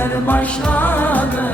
sefer başladı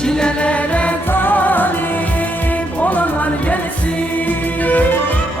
Çilelere talip olanlar gelsin.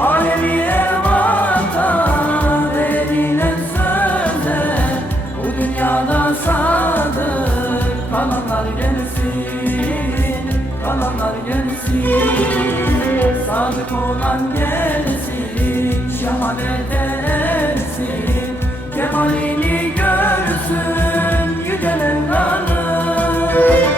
Alemi ervata verilen söze Bu dünyada sadık kalanlar gelsin Kalanlar gelsin. Sadık olan gelsin Şehadet ersin Kemalini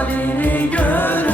Kemalini görsün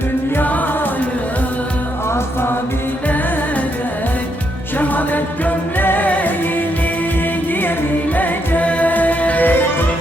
Dünyayı atabilecek Şehadet gömleğini giyebilecek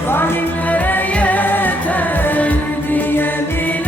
Zalimlere yeter diyebilecek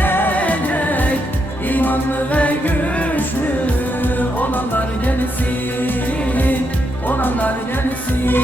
İmanlı ve güçlü olanlar gelsin Olanlar gelsin.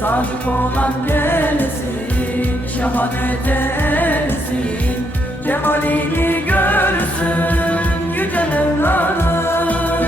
Sadık olan gelsin Şehadet ersin Cemalini görsün Yüce Mevla'nın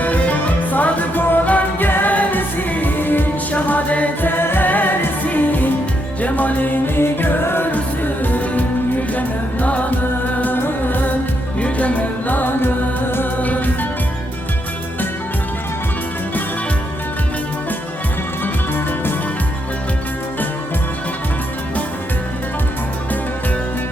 Sadık olan gelsin Şehadet ersin Cemalini görsün Yüce Mevla'nın Yüce Mevla'nın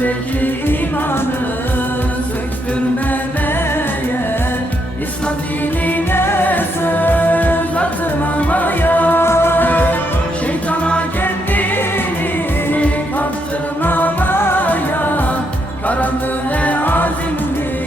Kalbindeki imanı söktürmemeye İslam dinine söz atmamaya Şeytana kendini kaptırmamaya Karanlığı ve azimli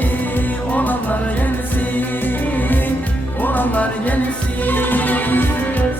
olanlar gelsin Olanlar gelsin.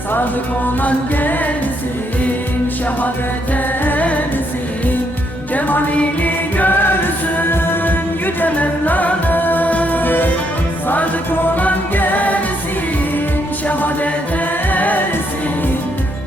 Sadık olan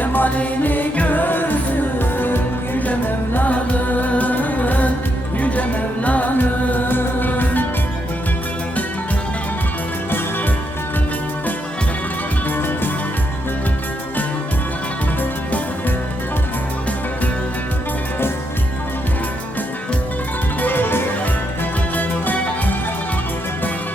Cemalini gözüm Yüce Mevla'nın Yüce Mevla'nın.